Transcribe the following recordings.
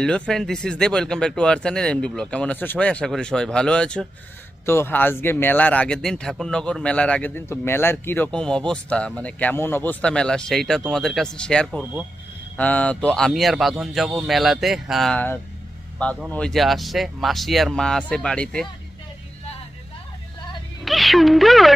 Hello friend this is Dev welcome back to our channel MD blog কেমন আছো সবাই? আশা করি সবাই ভালো আছো। তো আজকে মেলার আগের দিন ঠাকুরনগর মেলার আগের দিন তো মেলার কি রকম অবস্থা মানে কেমন অবস্থা মেলা সেইটা তোমাদের কাছে শেয়ার করব। তো আমি আর বাঁধন যাব মেলাতে আর বাঁধন ওই যে আসছে মাসি আর মা আছে বাড়িতে। সুন্দর!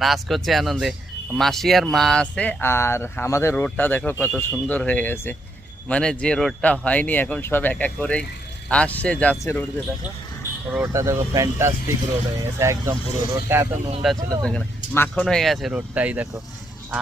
নাচ করছে আনন্দে। মাসি আর মা আছে আর আমাদের রোডটা দেখো কত সুন্দর হয়ে গেছে। মানে যে রোডটা হয়নি, এখন সব এক এক করেই আসছে, যাচ্ছে রোড দিয়ে দেখো। রোডটা দেখো ফ্যান্টাস্টিক রোড হয়ে গেছে, একদম পুরো রোডটা এত নোংরা ছিল তো এখানে। মাখন হয়ে গেছে রোডটাই, দেখো।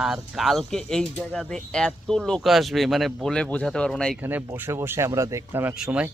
আর কালকে এই জায়গাতে এত লোক আসবে মানে বলে বোঝাতে পারব না, এখানে বসে বসে আমরা দেখতাম এক সময়।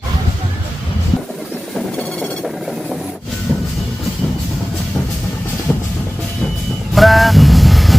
আমরা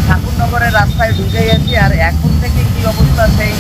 ঠাকুরনগরের রাস্তায় ঢুকে গেছি, আর এখন থেকে কি অবস্থা সেই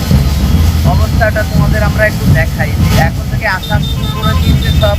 অবস্থাটা তোমাদের আমরা একটু দেখাই যে এখন থেকে আসা শুরু করে দিয়েছে সব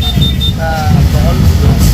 দলগুলো।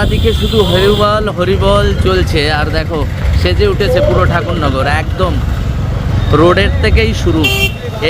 সারাদিকে শুধু হরিবল হরিবল চলছে। আর দেখো, সেজে উঠেছে পুরো ঠাকুরনগর, একদম। রোডের থেকেই শুরু।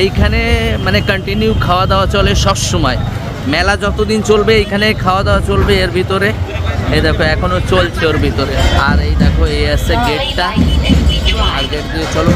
এইখানে মানে কন্টিনিউ খাওয়া দাওয়া চলে সব সময়। মেলা যতদিন চলবে, এইখানে খাওয়া দাওয়া চলবে এর ভিতরে। এই দেখো, এখনও চলছে ওর ভিতরে। আর এই দেখো, এই আছে গেটটা আর গেট দিয়ে চলো।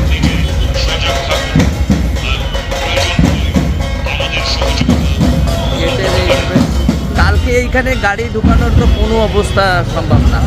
কালকে এইখানে গাড়ি ঢুকানোর তো কোনো অবস্থা সম্ভব না।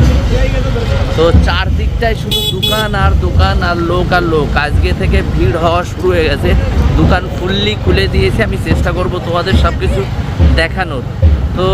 তো চারদিকটায় শুধু দোকান আর দোকান আর লোক আর লোক। আজকে থেকে ভিড় হওয়া শুরু হয়ে গেছে। দোকান ফুললি খুলে দিয়েছে, আমি চেষ্টা করব তোমাদের সব কিছু দেখানোর। তো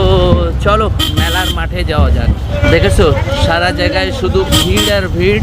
চলো, মেলার মাঠে যাওয়া যাক। দেখেছ? সারা জায়গায় শুধু ভিড় আর ভিড়।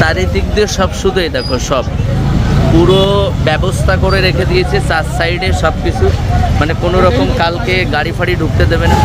চারিদিক দিয়ে সব শুধুই দেখো, সব। পুরো ব্যবস্থা করে রেখে দিয়েছে, চার সাইডে সব কিছু মানে কোনো রকম কালকে গাড়ি ফাড়ি ঢুকতে দেবে না।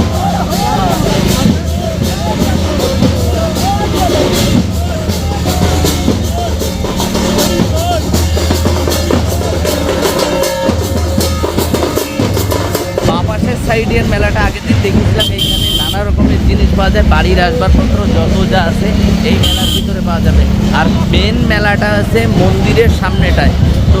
সাইডের মেলাটা আগের দিন দেখেছিলাম, এইখানে নানা রকমের জিনিস পাওয়া যায়, বাড়ির আসবাবপত্র যত যা আছে, এই মেলার পাওয়া যাবে। আর মেন মেলাটা আছে মন্দিরের সামনেটায়। তো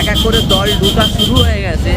এক এক করে দল ঢুকা শুরু হয়ে গেছে।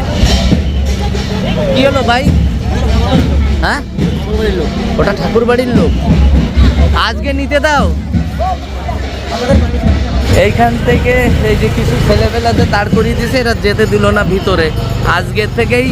কি হলো ভাই? হ্যাঁ? ওটা ঠাকুর বাড়ির লোক। আজকে নিতে দাও। এইখান থেকে এই যে কিছু ছেলেবেলাতে দাঁড় করিয়ে দিয়েছে, এরা যেতে দিল না ভিতরে। আজকের থেকেই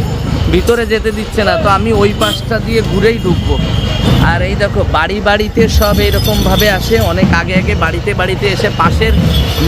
ভিতরে যেতে দিচ্ছে না। তো আমি ওই পাশটা দিয়ে ঘুরেই ঢুকবো। আর এই দেখো, বাড়ি বাড়িতে সব এরকমভাবে আসে। অনেক আগে আগে বাড়িতে বাড়িতে এসে পাশের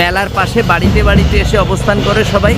মেলার পাশে বাড়িতে বাড়িতে এসে অবস্থান করে সবাই।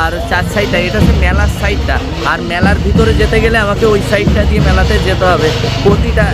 আর চার সাইডটা, এটা হচ্ছে মেলার সাইডটা। আর মেলার ভিতরে যেতে গেলে আমাকে ওই সাইডটা দিয়ে মেলাতে যেতে হবে। প্রতিটা,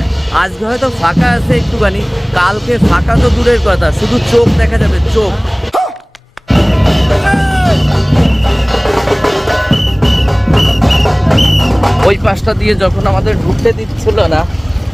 আজকে হয়তো ফাঁকা আছে একটুখানি, কালকে ফাঁকা তো দূরের কথা, শুধু চোখ দেখা যাবে, চোখ। ওই পাশটা দিয়ে যখন আমাদের ঢুকতে দিচ্ছিল না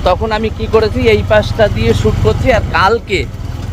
তখন আমি কি করেছি এই পাশটা দিয়ে শ্যুট করছি আর কালকে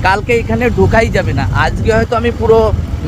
কালকে এখানে ঢুকাই যাবে না। আজকে হয়তো আমি পুরো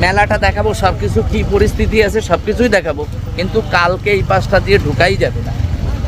মেলাটা দেখাবো সব কিছু কী পরিস্থিতি আছে সব কিছুই দেখাবো কিন্তু কালকে এই পাশটা দিয়ে ঢুকাই যাবে না।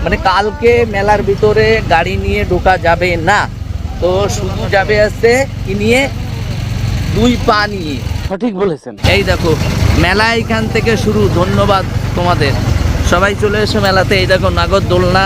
মানে কালকে মেলার ভিতরে গাড়ি নিয়ে ঢোকা যাবে না তো শুধু যাবে আছে কি নিয়ে? দুই পা নিয়ে। সঠিক বলেছেন। এই দেখো মেলা এখান থেকে শুরু ধন্যবাদ তোমাদের। সবাই চলে এসো মেলাতে এই দেখো নাগর দোলনা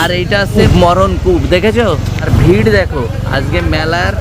আর এইটা আছে মরণকূপ দেখেছ? আর ভিড় দেখো, আজকে মেলার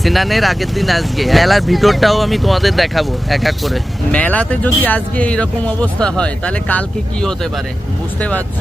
সিনানের আগের দিন আজকে। মেলার ভিতরটাও আমি তোমাদের দেখাবো এক এক করে। মেলাতে যদি আজকে এইরকম অবস্থা হয়, তাহলে কালকে কি হতে পারে? বুঝতে পারছ?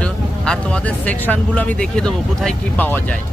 আর তোমাদের সেকশনগুলো আমি দেখিয়ে দেবো, কোথায় কি পাওয়া যায়।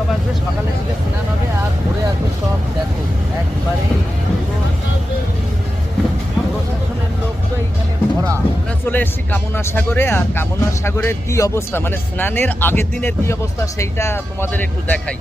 সব আসবে, সকালে থেকে স্নান হবে আর ঘুরে আসবে সব দেখো। একবারে লোক তো এইখানে ভরা। আমরা চলে এসেছি কামনা সাগরে, আর কামনা সাগরের কি অবস্থা? মানে স্নানের আগের দিনের কি অবস্থা সেইটা তোমাদের একটু দেখাই।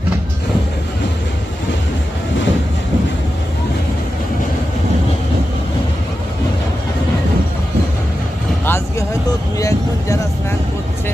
আজকে হয়তো দুই একজন যারা স্নান করছে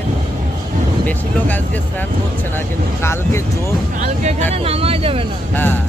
বেশি লোক আজকে স্নান করছে না কিন্তু কালকে জোর। কালকে এখানে। নামাই যাবে না। হ্যাঁ।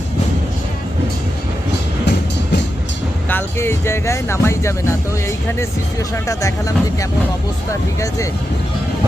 কালকে এই জায়গায় নামাই যাবে না। তো এইখানে সিচুয়েশনটা দেখালাম যে কেমন অবস্থা ঠিক আছে?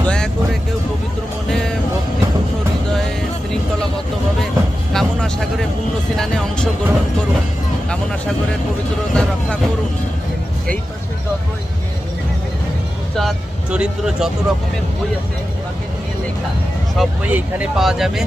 দয়া করে কেউ পবিত্র মনে ভক্তিপূর্ণ হৃদয়ে শৃঙ্খলাবদ্ধভাবে কামনা সাগরে পূর্ণ স্নানে অংশগ্রহণ করুন। কামনা সাগরের পবিত্রতা রক্ষা করুন। এই পাশে যত চরিত্র যত রকমের বই আছে লেখা। সব বই এইখানে পাওয়া যাবে।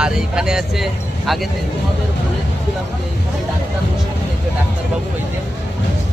আর এইখানে আছে আগে থেকে তোমাদের বলে দিচ্ছিলাম যে এইখানে ডাক্তার বসে ডাক্তারবাবু যে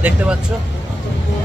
দেখতে পাচ্ছ?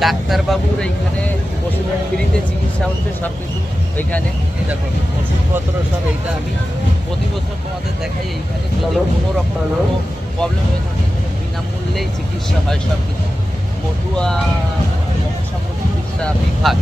ডাক্তারবাবুর এইখানে ওষুধের ফ্রিতে চিকিৎসা হচ্ছে সব কিছু ওইখানে। এই দেখো ওষুধপত্র সব এইটা আমি প্রতি বছর তোমাদের দেখাই এইখানে। যদি কোনো রকম কোনো প্রবলেম হয়ে থাকে এখানে বিনামূল্যেই চিকিৎসা হয় সব কিছু মটুয়া মহাসামর চিকিৎসা বিভাগ।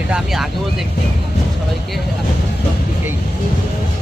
এটা আমি আগেও দেখি সবাইকে সব দিকেই।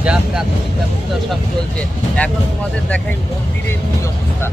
যা প্রাথমিক ব্যবস্থা সব চলছে। এখন তোমাদের দেখাই মন্দিরের কি অবস্থা।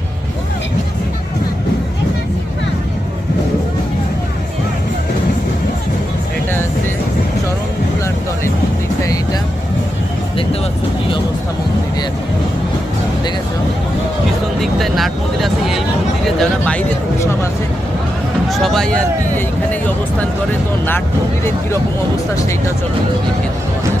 নাট মন্দিরের কীরকম অবস্থা সেইটা চলো দেখে তোমাদের।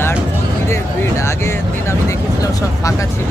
নাট মন্দিরের ভিড় আগের দিন আমি দেখেছিলাম সব ফাঁকা ছিল,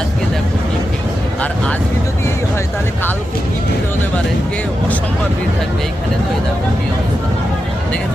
আজকে দেখো আর আজকে যদি এই হয়, তাহলে কালকে কী ভিড় হতে পারে? কে অসম্ভব ভিড় থাকবে এইখানে তো, এই দেখো কী অবস্থা। দেখেছ?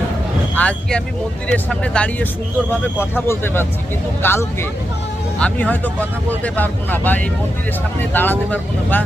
আজকে আমি মন্দিরের সামনে দাঁড়িয়ে সুন্দরভাবে কথা বলতে পারছি, কিন্তু কালকে আমি হয়তো কথা বলতে পারব না, বা এই মন্দিরের সামনে দাঁড়াতে পারব না, বা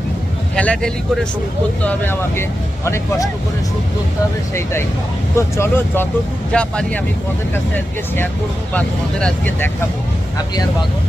ঠেলাঠেলি করে শ্যুট করতে হবে, আমাকে অনেক কষ্ট করে শ্যুট করতে হবে, সেইটাই। তো চলো যতটুকু যা পারি আমি তোমাদের কাছে আজকে শেয়ার করব বা তোমাদের আজকে দেখাবো। আমি আর বাদন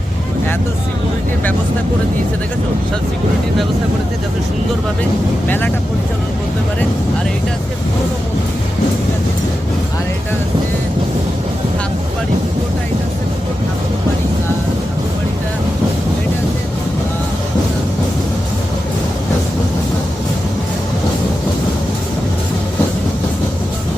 এত সিকিউরিটির ব্যবস্থা করে দিয়েছে, দেখেছ? সব সিকিউরিটির ব্যবস্থা করেছে, যাতে সুন্দরভাবে মেলাটা পরিচালনা করতে পারে। আর এইটা আজকে পুরোনো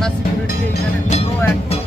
কড়া সিকিউরিটি এখানে পুরো একদম